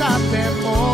da temor.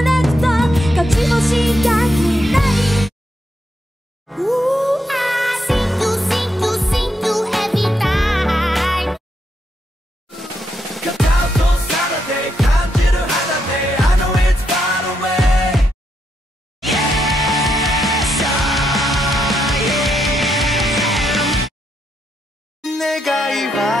願いは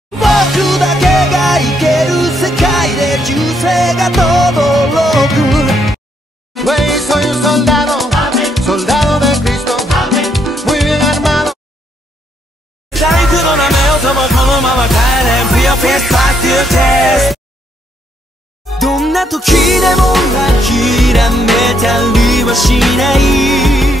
な時でも諦めたりはしない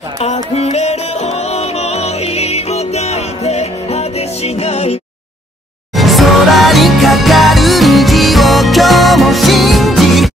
溢れる想いを抱いて果てしない空にかかる虹を今日も信じ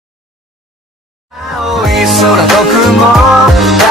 青い空と雲太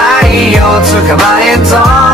陽捕まえと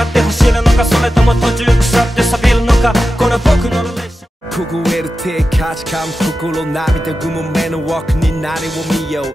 夢に向かって走るのかそれとも途中腐って錆びるのかこの僕の列車凍える手価値観心涙ぐむ目の奥に何を見よう。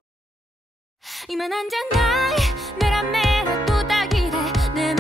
今なんじゃない？メラメラとたぎで眠っ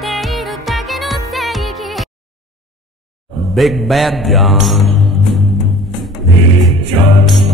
ているだけの正義。Big Bad John. 僕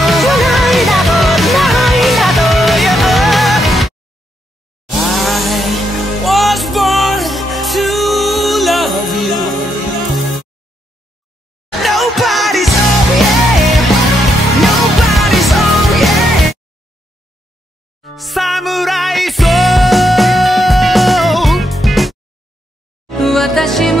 私も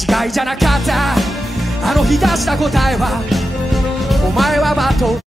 間違いじゃなかったあの日出した答えはお前はバトル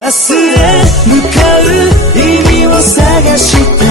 明日へ向かう意味を探して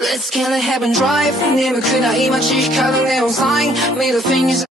Let's get a heaven drive 眠くない街光るネオンサイン Middle fingers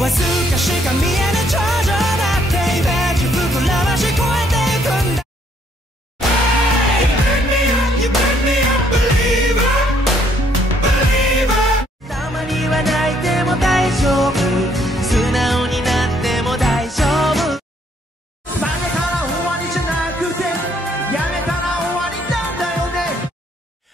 わずかしか見えぬ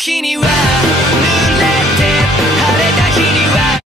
日には濡れて晴れた日には。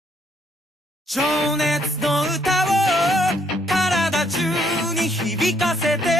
情熱の歌を体中に響かせて。